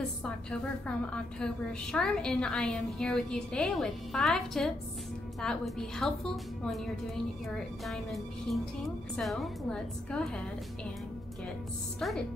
this is October from October Charm and I am here with you today with five tips that would be helpful when you're doing your diamond painting. So let's go ahead and get started.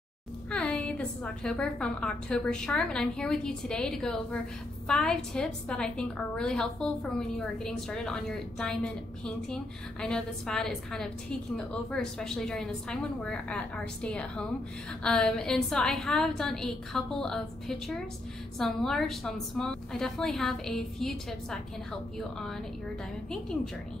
This is October from October Charm and I'm here with you today to go over five tips that I think are really helpful for when you are getting started on your diamond painting. I know this fad is kind of taking over, especially during this time when we're at our stay at home. Um, and so I have done a couple of pictures, some large, some small. I definitely have a few tips that can help you on your diamond painting journey.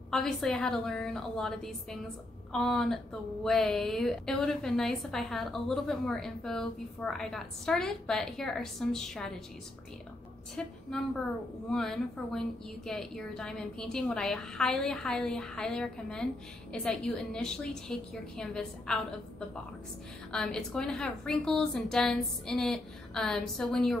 Obviously I had to learn a lot of these things on the way. It would have been nice if I had a little bit more info before I got started, but here are some strategies for you. Tip number one for when you get your diamond painting, what I highly, highly, highly recommend is that you initially take your canvas out of the box. Um, it's going to have wrinkles and dents in it, um, so when you're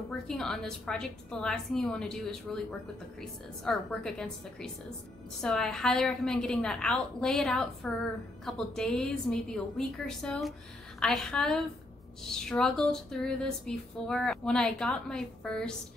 working on this project, the last thing you want to do is really work with the creases or work against the creases. So I highly recommend getting that out, lay it out for a couple days, maybe a week or so. I have struggled through this before. When I got my first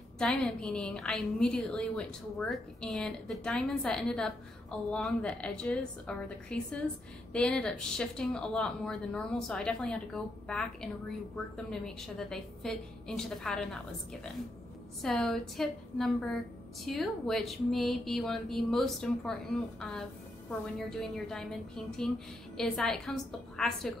diamond painting, I immediately went to work and the diamonds that ended up along the edges or the creases, they ended up shifting a lot more than normal. So I definitely had to go back and rework them to make sure that they fit into the pattern that was given. So tip number two, which may be one of the most important uh, for when you're doing your diamond painting, is that it comes with the plastic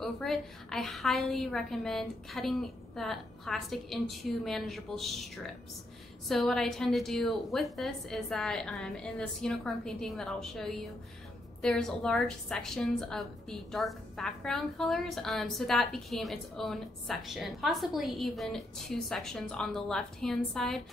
over it. I highly recommend cutting that plastic into manageable strips. So what I tend to do with this is that um, in this unicorn painting that I'll show you, there's large sections of the dark background colors, um, so that became its own section, possibly even two sections on the left-hand side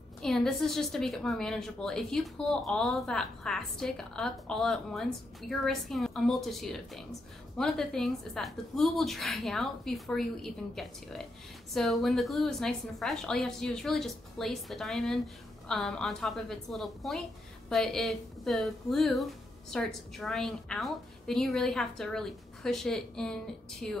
and this is just to make it more manageable. If you pull all of that plastic up all at once, you're risking a multitude of things. One of the things is that the glue will dry out before you even get to it. So when the glue is nice and fresh, all you have to do is really just place the diamond um, on top of its little point. But if the glue starts drying out, then you really have to really push it into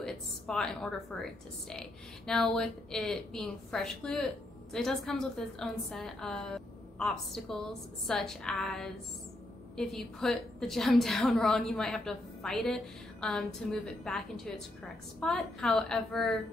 its spot in order for it to stay. Now with it being fresh glue, it does comes with its own set of obstacles, such as if you put the gem down wrong, you might have to fight it um, to move it back into its correct spot. However,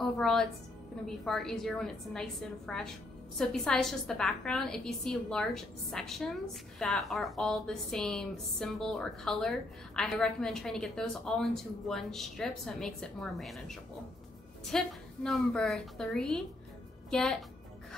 overall, it's gonna be far easier when it's nice and fresh. So besides just the background, if you see large sections that are all the same symbol or color, I recommend trying to get those all into one strip so it makes it more manageable. Tip number three get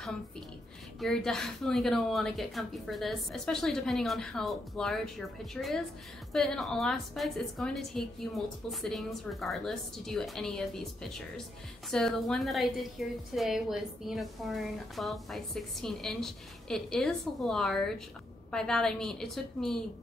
comfy. You're definitely gonna wanna get comfy for this, especially depending on how large your picture is. But in all aspects, it's going to take you multiple sittings regardless to do any of these pictures. So the one that I did here today was the Unicorn 12 by 16 inch. It is large. By that I mean it took me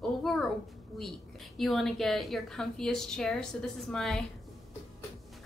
over a week. You wanna get your comfiest chair. So this is my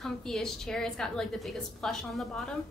comfiest chair. It's got like the biggest plush on the bottom.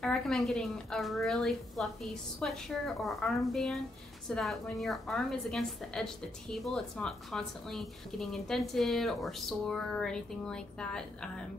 I recommend getting a really fluffy sweatshirt or armband so that when your arm is against the edge of the table, it's not constantly getting indented or sore or anything like that.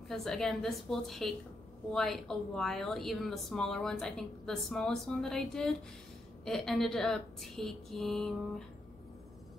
Because um, again, this will take quite a while, even the smaller ones. I think the smallest one that I did, it ended up taking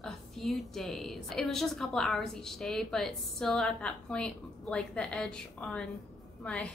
a few days. It was just a couple hours each day, but still at that point, like the edge on my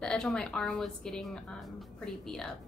the edge on my arm was getting um, pretty beat up.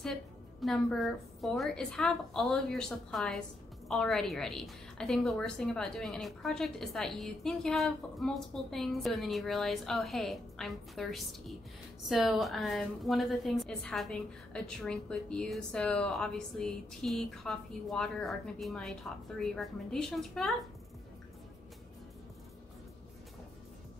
Tip number four is have all of your supplies already ready. I think the worst thing about doing any project is that you think you have multiple things and then you realize, oh hey, I'm thirsty. So um, one of the things is having a drink with you. So obviously tea, coffee, water are gonna be my top three recommendations for that.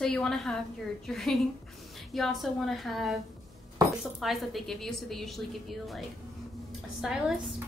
So you want to have your drink. You also want to have the supplies that they give you. So they usually give you like a stylus,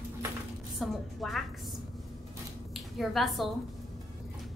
some wax, your vessel,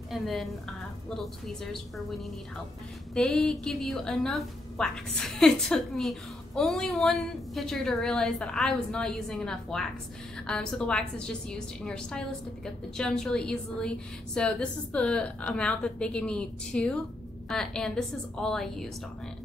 and then uh, little tweezers for when you need help. They give you enough wax. it took me only one picture to realize that I was not using enough wax. Um, so the wax is just used in your stylus to pick up the gems really easily. So this is the amount that they gave me two, uh, and this is all I used on it.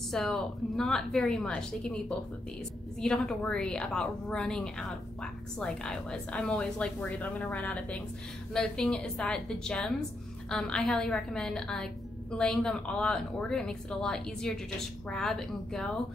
So not very much. They gave me both of these. You don't have to worry about running out of wax like I was. I'm always like worried that I'm gonna run out of things. Another thing is that the gems, um, I highly recommend uh, laying them all out in order. It makes it a lot easier to just grab and go.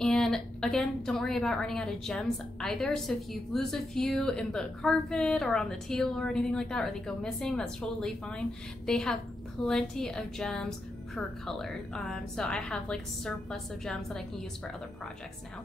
And again, don't worry about running out of gems either. So if you lose a few in the carpet or on the table or anything like that, or they go missing, that's totally fine. They have plenty of gems per color. Um, so I have like a surplus of gems that I can use for other projects now.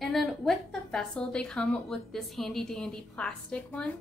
And then with the vessel, they come with this handy dandy plastic one.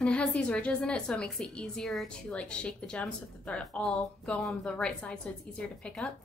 And it has these ridges in it, so it makes it easier to like shake the gems so that they all go on the right side so it's easier to pick up.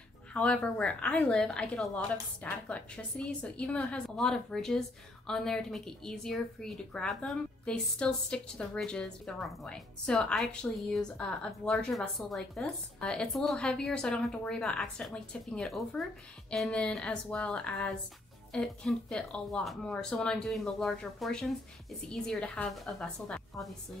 However, where I live, I get a lot of static electricity. So even though it has a lot of ridges on there to make it easier for you to grab them, they still stick to the ridges the wrong way. So I actually use a, a larger vessel like this. Uh, it's a little heavier, so I don't have to worry about accidentally tipping it over. And then as well as it can fit a lot more. So when I'm doing the larger portions, it's easier to have a vessel that obviously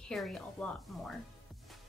carry a lot more.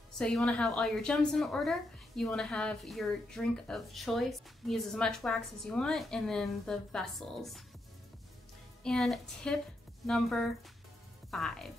So you wanna have all your gems in order. You wanna have your drink of choice. Use as much wax as you want, and then the vessels. And tip number five.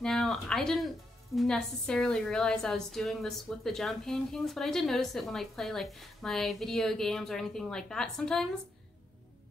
Now, I didn't necessarily realize I was doing this with the gem paintings, but I did notice it when I play like my video games or anything like that. Sometimes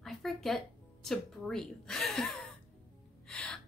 I forget to breathe.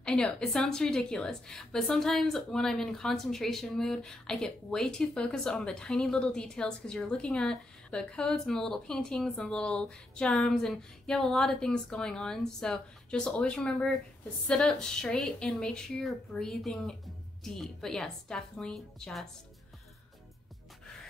I know, it sounds ridiculous, but sometimes when I'm in concentration mood, I get way too focused on the tiny little details because you're looking at the codes and the little paintings and little gems and you have a lot of things going on. So just always remember to sit up straight and make sure you're breathing deep. But yes, definitely just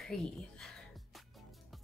breathe.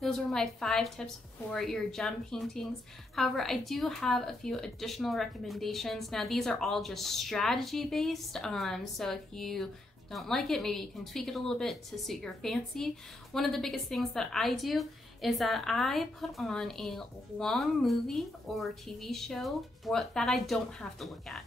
Those were my five tips for your gem paintings. However, I do have a few additional recommendations. Now, these are all just strategy based. Um, so if you don't like it, maybe you can tweak it a little bit to suit your fancy. One of the biggest things that I do is that I put on a long movie or TV show that I don't have to look at.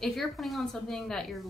If you're putting on something that you're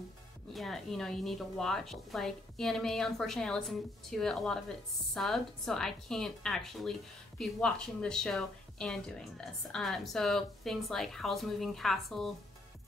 yeah, you know, you need to watch. Like anime, unfortunately, I listen to it, a lot of it subbed, so I can't actually be watching the show and doing this. Um, so things like Howl's Moving Castle,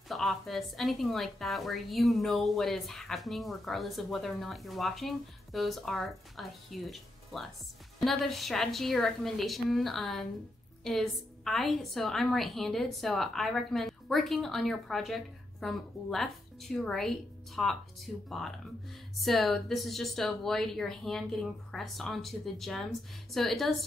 The Office, anything like that where you know what is happening regardless of whether or not you're watching, those are a huge plus. Another strategy or recommendation um, is I, so I'm right-handed, so I recommend working on your project from left to right, top to bottom. So this is just to avoid your hand getting pressed onto the gems. So it does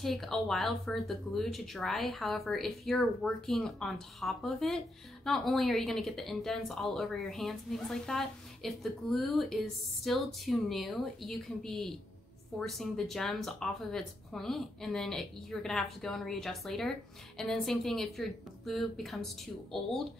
take a while for the glue to dry. However, if you're working on top of it, not only are you gonna get the indents all over your hands and things like that, if the glue is still too new, you can be forcing the gems off of its point and then it, you're gonna have to go and readjust later. And then same thing if your glue becomes too old,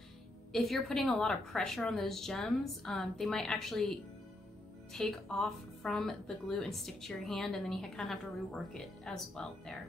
if you're putting a lot of pressure on those gems, um, they might actually take off from the glue and stick to your hand and then you kind of have to rework it as well there.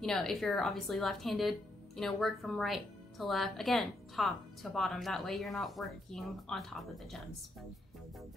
You know, if you're obviously left-handed, you know, work from right to left, again, top to bottom. That way you're not working on top of the gems.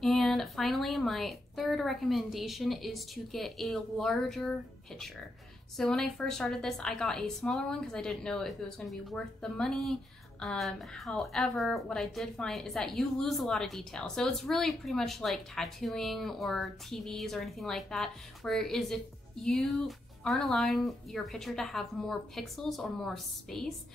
And finally, my third recommendation is to get a larger pitcher. So when I first started this, I got a smaller one because I didn't know if it was going to be worth the money. Um, however, what I did find is that you lose a lot of detail. So it's really pretty much like tattooing or TVs or anything like that, whereas if you aren't allowing your picture to have more pixels or more space,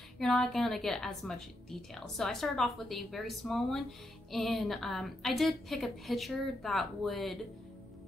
you're not gonna get as much detail. So I started off with a very small one and um, I did pick a picture that would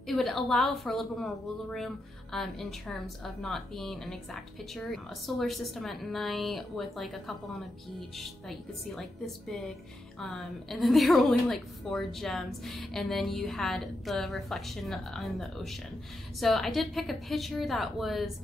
it would allow for a little bit more wiggle room um, in terms of not being an exact picture. A solar system at night with like a couple on a beach that you could see like this big um, and then they were only like four gems and then you had the reflection on the ocean. So I did pick a picture that was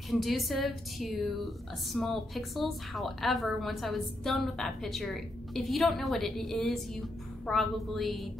conducive to small pixels. However, once I was done with that picture, if you don't know what it is, you probably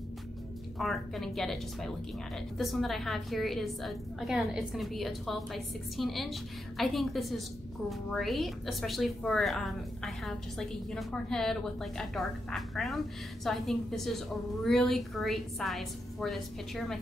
aren't gonna get it just by looking at it. This one that I have here, it is, a, again, it's gonna be a 12 by 16 inch. I think this is great, especially for, um, I have just like a unicorn head with like a dark background. So I think this is a really great size for this picture. My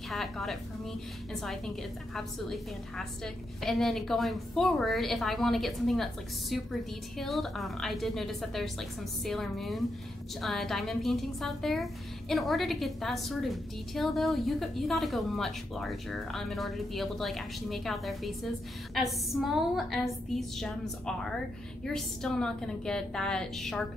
Kat got it for me and so I think it's absolutely fantastic. And then going forward if I want to get something that's like super detailed um, I did notice that there's like some Sailor Moon uh, diamond paintings out there. In order to get that sort of detail though you you got to go much larger um, in order to be able to like actually make out their faces. As small as these gems are you're still not going to get that sharp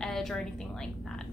edge or anything like that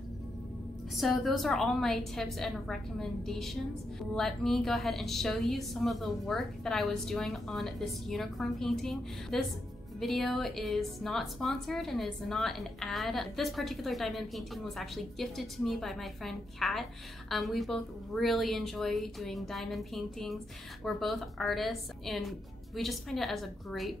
so those are all my tips and recommendations. Let me go ahead and show you some of the work that I was doing on this unicorn painting. This video is not sponsored and is not an ad. This particular diamond painting was actually gifted to me by my friend Kat. Um, we both really enjoy doing diamond paintings. We're both artists and we just find it as a great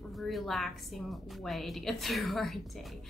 relaxing way to get through our day.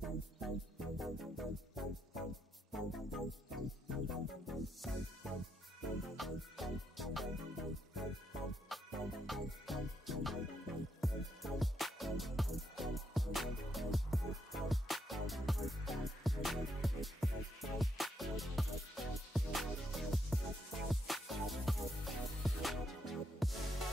Thank you.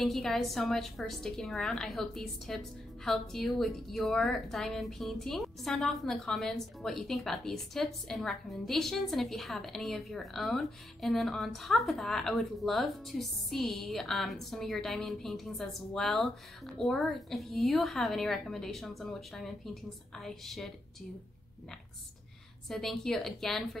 Thank you guys so much for sticking around. I hope these tips helped you with your diamond painting. Sound off in the comments what you think about these tips and recommendations and if you have any of your own. And then on top of that, I would love to see um, some of your diamond paintings as well. Or if you have any recommendations on which diamond paintings I should do next. So thank you again for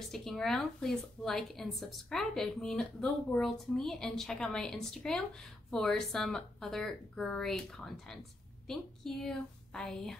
sticking around. Please like and subscribe. It would mean the world to me. And check out my Instagram for some other great content. Thank you. Bye.